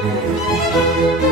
Música